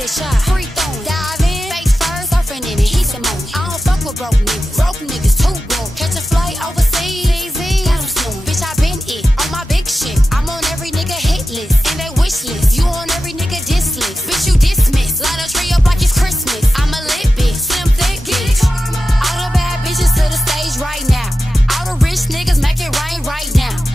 this shot. Free throw, dive in, face first, surfing in it, he's a moment. I don't fuck with broke niggas, broke niggas too broke. Catch a flight over.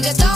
niggas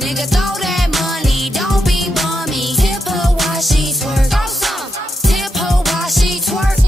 Nigga, throw that money, don't be bummy. Tip her while she twerk. Throw some. Tip her while she twerk.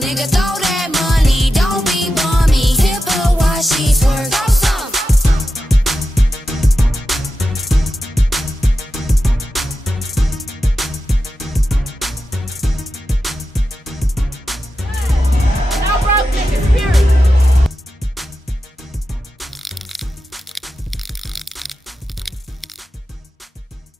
Nigga, throw that.